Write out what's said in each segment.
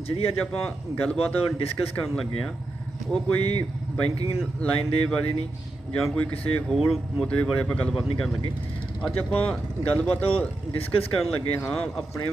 ਜਿਹੜੀ ਅੱਜ ਆਪਾਂ ਗੱਲਬਾਤ ਡਿਸਕਸ ਕਰਨ ਲੱਗੇ ਆ ਉਹ ਕੋਈ ਬੈਂਕਿੰਗ ਲਾਈਨ ਦੇ ਬਾਰੇ ਨਹੀਂ, ਜਾਂ ਕੋਈ ਕਿਸੇ ਹੋਰ ਮੁੱਦੇ ਦੇ ਬਾਰੇ ਆਪਾਂ ਗੱਲਬਾਤ ਨਹੀਂ ਕਰਨ ਲੱਗੇ। ਅੱਜ ਆਪਾਂ ਗੱਲਬਾਤ ਡਿਸਕਸ ਕਰਨ ਲੱਗੇ ਹਾਂ ਆਪਣੇ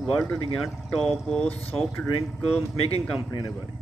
ਵਰਲਡ ਦੀਆਂ ਟੌਪ ਸੌਫਟ ਡਰਿੰਕ ਮੇਕਿੰਗ ਕੰਪਨੀਆਂ ਦੇ ਬਾਰੇ।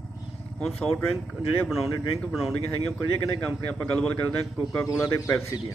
ਹੁਣ ਸੌਫਟ ਡਰਿੰਕ ਜਿਹੜੇ ਬਣਾਉਂਦੇ ਡਰਿੰਕ ਬਣਾਉਂਦੀਆਂ ਹੈਗੀਆਂ ਕਿਹੜੀਆਂ ਕਿਹੜੀਆਂ ਕੰਪਨੀਆਂ ਆਪਾਂ ਗੱਲਬਾਤ ਕਰਦੇ ਹਾਂ? ਕੋਕਾ ਕੋਲਾ ਤੇ ਪੈਪਸੀ ਦੀਆਂ।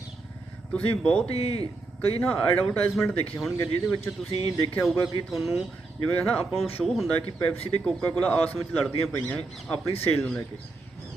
ਤੁਸੀਂ ਬਹੁਤ ਹੀ ਕਈ ਨਾ ਐਡਵਰਟਾਈਜ਼ਮੈਂਟ ਦੇਖੇ ਹੋਣਗੇ, ਜਿਹਦੇ ਵਿੱਚ ਤੁਸੀਂ ਦੇਖਿਆ ਹੋਊਗਾ ਕਿ ਤੁਹਾਨੂੰ ਜਿਵੇਂ ਹਨਾ, ਆਪਾਂ ਨੂੰ ਸ਼ੋਅ ਹੁੰਦਾ ਕਿ ਪੈਪਸੀ ਤੇ ਕੋਕਾ ਕੋਲਾ ਆਪਸ ਵਿੱਚ ਲੜਦੀਆਂ ਪਈਆਂ ਆਪਣੀ ਸੇਲ ਨੂੰ ਲੈ ਕੇ।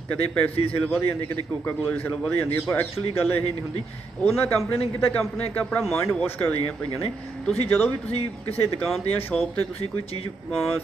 ਕਦੇ ਪੈਪਸੀ ਦੀ ਸੇਲ ਵਧ ਜਾਂਦੀ ਹੈ ਕਦੇ ਕੋਕਾ ਕੋਲਾ ਦੀ ਸੇਲ ਵਧ ਜਾਂਦੀ ਹੈ, ਪਰ ਐਕਚੁਅਲੀ ਗੱਲ ਇਹ ਨਹੀਂ ਹੁੰਦੀ। ਉਹਨਾਂ ਕੰਪਨੀ ਨੇ ਕਿਤੇ ਕੰਪਨੀ ਇੱਕ ਆਪਣਾ ਮਾਈਂਡ ਵਾਸ਼ ਕਰ ਰਹੀਆਂ ਪਈਆਂ ਨੇ। ਤੁਸੀਂ ਜਦੋਂ ਵੀ ਤੁਸੀਂ ਕਿਸੇ ਦੁਕਾਨ ਤੇ ਜਾਂ ਸ਼ਾਪ ਤੇ ਤੁਸੀਂ ਕੋਈ ਚੀਜ਼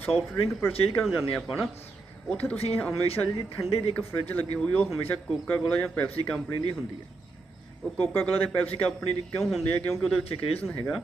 ਸੌਫਟ ਡਰਿੰਕ ਪਰਚੇਜ ਕਰਨ ਜਾਂਦੇ ਆ ਆਪਾਂ ਨਾ, ਉੱਥੇ ਤੁਸੀਂ ਹਮੇਸ਼ਾ ਜਿਹੜੀ ਠੰਡੇ ਦੀ ਇੱਕ ਫ੍ਰਿਜ ਲੱਗੀ ਹੋਈ ਉਹ ਹਮੇਸ਼ਾ ਕੋਕਾ ਕੋਲਾ ਜਾਂ ਪੈਪਸੀ ਕੰਪਨੀ ਦੀ ਹੁੰਦੀ ਹੈ। ਉਹ ਕੋਕਾ ਕੋਲਾ ਤੇ ਪੈਪਸੀ ਕੰਪਨੀ ਦੀ ਕਿਉਂ ਹੁੰਦੀ ਹੈ? ਕਿਉਂਕਿ ਉਹਦੇ ਵਿੱਚ ਇੱਕ ਰੀਜ਼ਨ ਹੈਗਾ।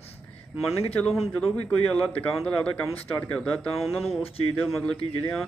ਮੰਨ ਕੇ ਚਲੋ ਹੁਣ ਜਦੋਂ ਵੀ ਕੋਈ ਅਗਲਾ ਦੁਕਾਨਦਾਰ ਆਪਦਾ ਕੰਮ ਸਟਾਰਟ ਕਰਦਾ, ਤਾਂ ਉਹਨਾਂ ਨੂੰ ਉਸ ਚੀਜ਼ ਦੇ ਮਤਲਬ ਕਿ ਜਿਹੜੀਆਂ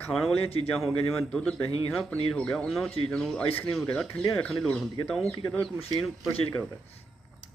ਖਾਣ ਵਾਲੀਆਂ ਚੀਜ਼ਾਂ ਹੋ ਗਈਆਂ, ਜਿਵੇਂ ਦੁੱਧ, ਦਹੀਂ ਹੈ ਨਾ ਪਨੀਰ ਹੋ ਗਿਆ, ਉਹਨਾਂ ਚੀਜ਼ਾਂ ਨੂੰ ਆਈਸਕ੍ਰੀਮ ਵਗੈਰਾ ਠੰਡੀਆਂ ਰੱਖਣ ਦੀ ਲੋੜ ਹੁੰਦੀ ਹੈ, ਤਾਂ ਉਹ ਕੀ ਕਰਦਾ, ਇੱਕ ਮਸ਼ੀਨ ਪਰਚੇਜ ਕਰਦਾ।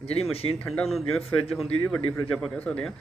ਜਿਹੜੀ ਮਸ਼ੀਨ ਠੰਡਾ ਨੂੰ ਜਿਵੇਂ ਫ੍ਰਿਜ ਹੁੰਦੀ ਜਿਹੜੀ ਵੱਡੀ ਫ੍ਰਿਜ ਆਪਾਂ ਕਹਿ ਸਕਦੇ ਹਾਂ,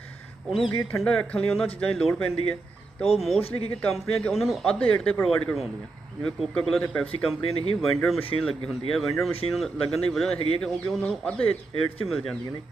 ਉਹਨੂੰ ਕੀ ਠੰਡਾ ਰੱਖਣ ਲਈ ਉਹਨਾਂ ਚੀਜ਼ਾਂ ਦੀ ਲੋੜ ਪੈਂਦੀ ਹੈ। ਤਾਂ ਉਹ ਮੋਸਟਲੀ ਕੀ ਕਿ ਕੰਪਨੀਆਂ ਕਿ ਉਹਨਾਂ ਨੂੰ ਅੱਧ ਰੇਟ ਤੇ ਪ੍ਰੋਵਾਈਡ ਕਰਵਾਉਂਦੀਆਂ। ਜਿਵੇਂ ਕੋਕਾ ਕੋਲਾ ਤੇ ਪੈਪਸੀ ਕੰਪਨੀ ਨੇ ਹੀ ਵੈਂਡਰ ਮਸ਼ੀਨ ਲੱਗੀ ਹੁੰਦੀ ਹੈ। ਵੈਂਡਰ ਮਸ਼ੀਨ ਲੱਗਣ ਦੀ ਵਜ੍ਹਾ ਹੈਗੀ ਹੈ ਕਿ ਕਿਉਂਕਿ ਉਹਨਾਂ ਨੂੰ ਅੱਧ ਰੇਟ 'ਚ ਮਿਲ ਜਾਂਦੀਆਂ ਨੇ।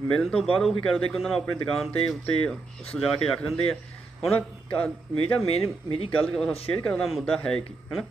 ਮਿਲਣ ਤੋਂ ਬਾਅਦ ਉਹ ਕੀ ਕਰਦੇ ਕਿ ਉਹਨਾਂ ਨੂੰ ਆਪਣੀ ਦੁਕਾਨ ਤੇ ਉੱਤੇ ਸਜਾ ਕੇ ਰੱਖ ਦਿੰਦੇ ਆ। ਹੁਣ ਕ- ਮੇਰਾ ਮੇਨ ਮੇਰੀ ਗੱਲ ਸ਼ੇਅਰ ਕਰਨ ਦਾ ਮੁੱਦਾ ਹੈ ਕੀ, ਹਨਾ?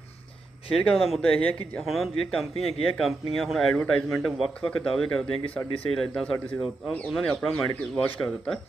ਸ਼ੇਅਰ ਕਰਨ ਦਾ ਮੁੱਦਾ ਇਹ ਹੈ ਕਿ ਹੁਣ ਜਿਹੜੀ ਕੰਪਨੀਆਂ ਕੀ ਹੈ ਕੰਪਨੀਆਂ ਹੁਣ ਐਡਵਰਟਾਈਜ਼ਮੈਂਟ ਵੱਖ-ਵੱਖ ਦਾਅਵੇ ਕਰਦੀਆਂ ਕਿ ਸਾਡੀ ਸੇਲ ਇਦਾਂ ਸਾਡੀ ਸੇਲ ਉਹਨਾਂ ਨੇ ਆਪਣਾ ਮਾਈਂਡ ਵਾਸ਼ ਕਰ ਦਿੱਤਾ।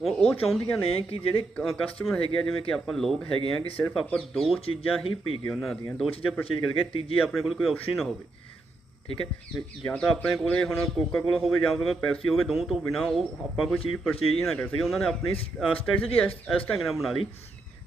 ਉਹ ਉਹ ਚਾਹੁੰਦੀਆਂ ਨੇ ਕਿ ਜਿਹੜੇ ਕਸਟਮਰ ਹੈਗੇ ਆ, ਜਿਵੇਂ ਕਿ ਆਪਾਂ ਲੋਕ ਹੈਗੇ ਆ, ਕਿ ਸਿਰਫ ਆਪਾਂ ਦੋ ਚੀਜ਼ਾਂ ਹੀ ਪੀ ਕੇ ਉਹਨਾਂ ਦੀਆਂ, ਦੋ ਚੀਜ਼ਾਂ ਪਰਚੇਜ ਕਰਕੇ ਤੀਜੀ ਆਪਣੇ ਕੋਲ ਕੋਈ ਆਪਸ਼ਨ ਨਾ ਹੋਵੇ। ਠੀਕ ਹੈ? ਜਾਂ ਤਾਂ ਆਪਣੇ ਕੋਲੇ ਹੁਣ ਕੋਕਾ ਕੋਲਾ ਹੋਵੇ ਜਾਂ ਫਿਰ ਪੈਪਸੀ ਹੋਵੇ ਦੋ ਤੋਂ ਬਿਨਾ ਉਹ ਆਪਾਂ ਕੋਈ ਚੀਜ਼ ਪਰਚੇਜ ਹੀ ਨਾ ਕਰ ਸਕੀਏ। ਉਹਨਾਂ ਨੇ ਆਪਣੀ ਸਟ੍ਰੈਟਜੀ ਇਸ ਇਸ ਢੰਗ ਨਾਲ ਬਣਾ ਲਈ।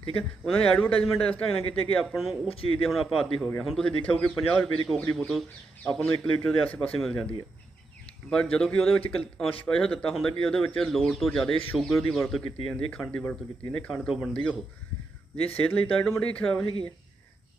ਠੀਕ ਹੈ? ਉਹਨਾਂ ਨੇ ਐਡਵਰਟਾਈਜ਼ਮੈਂਟ ਇਸ ਢੰਗ ਨਾਲ ਕੀਤੀ ਕਿ ਆਪਾਂ ਨੂੰ ਉਸ ਚੀਜ਼ ਦੇ ਹੁਣ ਆਪਾਂ ਆਦੀ ਹੋ ਗਿਆ ਹੁਣ ਤੁਸੀਂ ਦੇਖਿਆ ਹੋਊ ਕਿ 50 ਰੁਪਏ ਦੀ ਕੋਕ ਦੀ ਬੋਤਲ ਆਪਾਂ ਨੂੰ 1 ਲੀਟਰ ਦੇ ਆਸ-ਪਾਸੇ ਮਿਲ ਜਾਂਦੀ ਹੈ। ਪਰ ਜਦੋਂ ਕਿ ਉਹਦੇ ਵਿੱਚ ਇੱਕ ਸਪੈਸ਼ਲ ਦਿੱਤਾ ਹੁੰਦਾ ਕਿ ਉਹਦੇ ਵਿੱਚ ਲੋੜ ਤੋਂ ਜ਼ਿਆਦਾ ਸ਼ੂਗਰ ਦੀ ਵਰਤੋਂ ਕੀਤੀ ਜਾਂਦੀ ਹੈ, ਖੰਡ ਦੀ ਵਰਤੋਂ ਕੀਤੀ ਜਾਂਦੀ ਹੈ, ਖੰਡ ਤੋਂ ਬਣਦੀ ਉਹ। ਜੇ ਸਿਹਤ ਲਈ ਤਾਂ ਆਟੋਮੈਟਿਕ ਖਰਾਬ ਹੈਗੀ ਹੈ।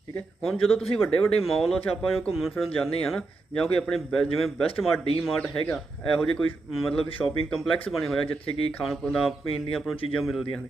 ਠੀਕ ਹੈ? ਹੁਣ ਜਦੋਂ ਤੁਸੀਂ ਵੱਡੇ ਵੱਡੇ ਮਾਲ 'ਚ ਆਪਾਂ ਜੋ ਘੁੰਮਣ ਫਿਰਨ ਜਾਂਦੇ ਆ ਨਾ, ਜਾਂ ਕੋਈ ਆਪਣੇ ਬੈ- ਜਿਵੇਂ ਬੈਸਟ ਮਾਰਟ ਡੀ ਮਾਰਟ ਹੈਗਾ, ਇਹੋ ਜਿਹੇ ਕੋਈ ਮਤਲਬ ਕਿ ਸ਼ਾਪਿੰਗ ਕੰਪਲੈਕਸ ਬਣੇ ਹੋਇਆ ਜਿੱਥੇ ਕਿ ਖਾਣ ਪੀਣ ਦਾ, ਪੀਣ ਦੀਆਂ ਆਪਾਂ ਚੀਜ਼ਾਂ ਮਿਲਦੀਆਂ ਨੇ।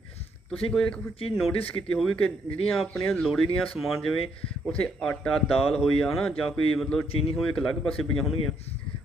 ਤੁਸੀਂ ਕੋਈ ਕੋਈ ਚੀਜ਼ ਨੋਟਿਸ ਕੀਤੀ ਹੋਵੇ ਕਿ ਜਿਹੜੀਆਂ ਆਪਣੀਆਂ ਲੋੜੀ ਦੀਆਂ ਸਮਾਨ ਜਿਵੇਂ ਉੱਥੇ ਆਟਾ, ਦਾਲ ਹੋਈ ਆ ਨਾ, ਜਾਂ ਕੋਈ ਮਤਲਬ ਚੀਨੀ ਹੋਈ, ਇੱਕ ਅਲੱਗ ਪਾਸੇ ਪਈਆਂ ਹੋਣਗੀਆਂ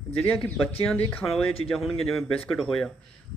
ਜਿਹੜੀਆਂ ਕਿ ਬੱਚਿਆਂ ਦੇ ਖਾਣ ਵਾਲੀਆਂ ਚੀਜ਼ਾਂ ਹੋਣਗੀਆਂ, ਜਿਵੇਂ ਬਿਸਕਟ ਹੋਇਆ,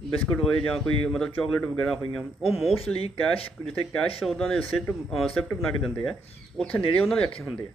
ਬਿਸਕਟ ਹੋਏ ਜਾਂ ਕੋਈ ਮਤਲਬ ਚਾਕਲੇਟ ਵਗੈਰਾ ਹੋਈਆਂ, ਉਹ ਮੋਸਟਲੀ ਕੈਸ਼ ਜਿੱਥੇ ਕੈਸ਼ ਉਹਨਾਂ ਦੇ ਸਿਫਟ ਸਿਫਟ ਬਣਾ ਕੇ ਦਿੰਦੇ ਆ, ਉੱਥੇ ਨੇੜੇ ਉਹਨਾਂ ਦੇ ਰੱਖੇ ਹੁੰਦੇ ਆ।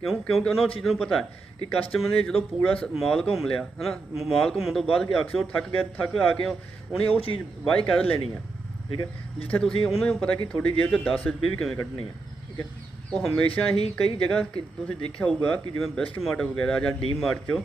ਕਿਉਂ? ਕਿਉਂਕਿ ਉਹਨਾਂ ਨੂੰ ਚੀਜ਼ ਨੂੰ ਪਤਾ ਹੈ ਕਿ ਕਸਟਮਰ ਨੇ ਜਦੋਂ ਪੂਰਾ ਸ- ਮਾਲ ਘੁੰਮ ਲਿਆ, ਹਨਾ ਮਾਲ ਘੁੰਮਣ ਤੋਂ ਬਾਅਦ ਕਿ ਅਕਸਰ ਉਹ ਥੱਕ ਗਿਆ, ਥੱਕ ਆ ਕੇ ਉਹਨੇ ਉਹ ਚੀਜ਼ ਬਾਈ ਕਰ ਲੈਣੀ ਆ, ਠੀਕ ਹੈ? ਜਿੱਥੇ ਤੁਸੀਂ, ਉਹਨਾਂ ਨੂੰ ਪਤਾ ਕਿ ਤੁਹਾਡੀ ਜੇਬ 'ਚੋਂ 10 ਰੁਪਏ ਵੀ ਕਿਵੇਂ ਕੱਢਣੀ ਆ, ਠੀਕ ਹੈ? ਉਹ ਹਮੇਸ਼ਾ ਹੀ ਕਈ ਜਗ੍ਹਾ ਤੁਸੀਂ ਦੇਖਿਆ ਹੋਊਗਾ ਕਿ ਜਿਵੇਂ ਬੈਸਟ ਮਾਰਟ ਵਗੈਰਾ ਜਾਂ ਡੀ ਮਾਰਟ 'ਚੋਂ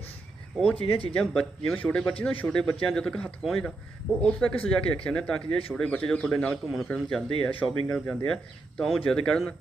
ਉਹ ਚੀਜ਼ਾਂ ਚੀਜ਼ਾਂ ਬੱਚ- ਜਿਵੇਂ ਛੋਟੇ ਬੱਚੇ ਨਾ, ਛੋਟੇ ਬੱਚਿਆਂ ਜਦੋਂ ਤੱਕ ਹੱਥ ਪਹੁੰਚਦਾ, ਉਹ ਉਸ ਤੱਕ ਸਜਾ ਕੇ ਰੱਖੇ ਨੇ ਤਾਂ ਕਿ ਜਿਹੜੇ ਛੋਟੇ ਬੱਚੇ ਜੋ ਤੁਹਾਡੇ ਨਾਲ ਘੁੰਮਣ ਫਿਰਨ ਜਾਂਦੇ ਆ ਸ਼ਾਪਿੰਗ ਕਰਨ ਜਾਂਦੇ ਆ, ਤਾਂ ਉਹ ਜਿੱਦ ਕਰਨ,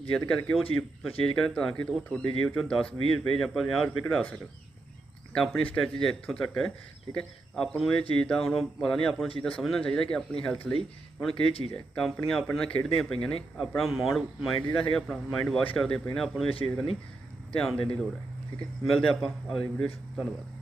ਜਿੱਦ ਕਰਕੇ ਉਹ ਚੀਜ਼ ਪਰਚੇਜ ਕਰਨ ਤਾਂ ਕਿ ਉਹ ਤੁਹਾਡੀ ਜੇਬ ਚੋਂ 10 20 ਰੁਪਏ ਜਾਂ 50 ਰੁਪਏ ਕਢਾ ਸਕਣ। ਕੰਪਨੀ ਸਟ੍ਰੈਟਜੀ ਇੱਥੋਂ ਤੱਕ ਹੈ, ਠੀਕ ਹੈ, ਆਪਾਂ ਨੂੰ ਇਹ ਚੀਜ਼ ਦਾ ਹੁਣ ਪਤਾ ਨਹੀਂ, ਆਪਾਂ ਨੂੰ ਚੀਜ਼ ਦਾ ਸਮਝਣਾ ਚਾਹੀਦਾ ਕਿ ਆਪਣੀ ਹੈਲਥ ਲਈ ਹੁਣ ਕਿਹੜੀ ਚੀਜ਼ ਹੈ। ਕੰਪਨੀਆਂ ਆਪਣੇ ਨਾਲ ਖੇਡਦੀਆਂ ਪਈਆਂ ਨੇ, ਆਪਣਾ ਮਾਈਂਡ ਮਾਈਂਡ ਜਿਹੜਾ ਹੈਗਾ ਆਪਣਾ ਮਾਈਂਡ ਵਾਸ਼ ਕਰਦੇ ਪਏ ਨੇ, ਆਪਾਂ ਨੂੰ ਇਸ ਚੀਜ਼ ਕਰਨੀ ਧਿਆਨ ਦੇਣ ਦੀ ਲੋੜ ਹੈ। ਠੀਕ ਹੈ? ਮਿਲਦੇ ਆਪਾਂ ਅਗਲੀ ਵੀਡੀਓ 'ਚ ਧੰਨਵਾਦ।